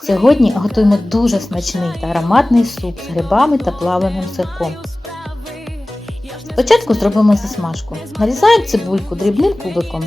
Сьогодні готуємо дуже смачний та ароматний суп з грибами та плавленим сирком. Спочатку зробимо засмажку. Нарізаємо цибульку дрібним кубиком.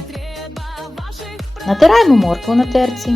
Натираємо моркву на терці.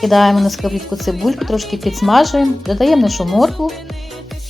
Кидаємо на сковорідку цибульку, трошки підсмажуємо, додаємо нашу моркву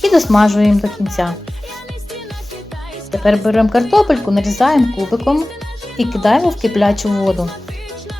і досмажуємо до кінця. Тепер беремо картопельку, нарізаємо кубиком і кидаємо в киплячу воду.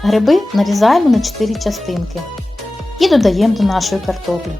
Гриби нарізаємо на 4 частинки і додаємо до нашої картоплі.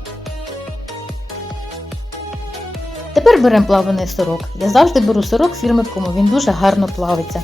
Тепер беремо плавлений сирок. Я завжди беру сирок фірми Кому, він дуже гарно плавиться.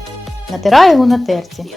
Натираю його на терці.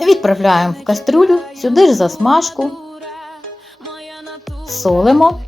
Відправляємо в кастрюлю, сюди ж засмажку, солимо,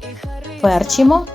перчимо,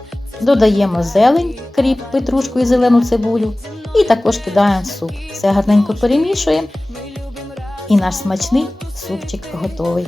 додаємо зелень, кріп, петрушку і зелену цибулю і також кидаємо в суп. Все гарненько перемішуємо і наш смачний супчик готовий.